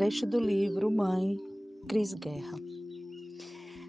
trecho do livro Mãe, Cris Guerra.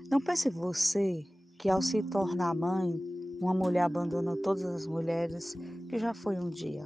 Não pense você que ao se tornar mãe, uma mulher abandona todas as mulheres que já foi um dia.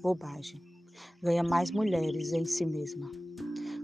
Bobagem. Ganha mais mulheres em si mesma.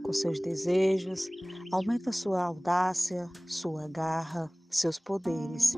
Com seus desejos, aumenta sua audácia, sua garra, seus poderes.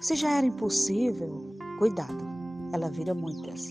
Se já era impossível, cuidado, ela vira muitas.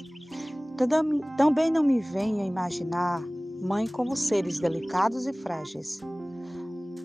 Também não me venha imaginar mãe como seres delicados e frágeis.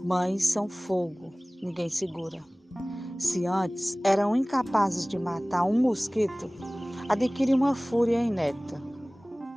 Mães são fogo, ninguém segura. Se antes eram incapazes de matar um mosquito, adquirem uma fúria ineta.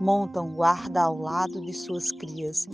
Montam guarda ao lado de suas crias,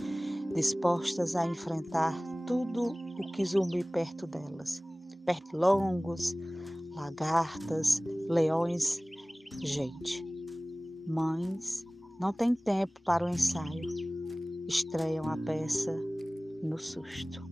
dispostas a enfrentar tudo o que zumbi perto delas. Pernilongos, lagartas, leões, gente. Mães não têm tempo para o ensaio, estreiam a peça no susto.